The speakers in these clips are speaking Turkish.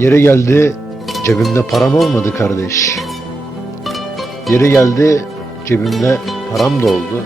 Yeri geldi cebimde param olmadı kardeş. Yeri geldi cebimde param da oldu.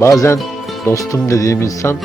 Bazen dostum dediğim insan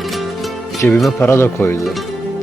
cebime para da koydu.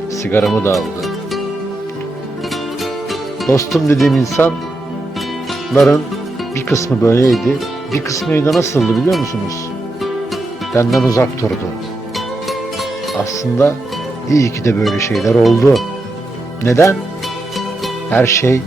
Sigaramı da aldı. Dostum dediğim insanların bir kısmı böyleydi. Bir kısmı da nasıldı biliyor musunuz? Benden uzak durdu. Aslında iyi ki de böyle şeyler oldu. Neden? Her şey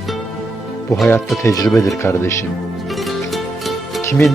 bu hayatta tecrübedir kardeşim. Kimin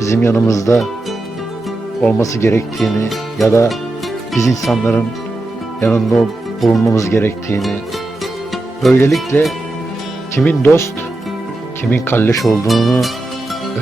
bizim yanımızda olması gerektiğini ya da biz insanların yanında bulunmamız gerektiğini böylelikle kimin dost, kimin kalleş olduğunu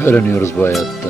öğreniyoruz bu hayatta.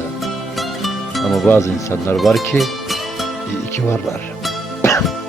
Ama bazı insanlar var ki iyi ki varlar.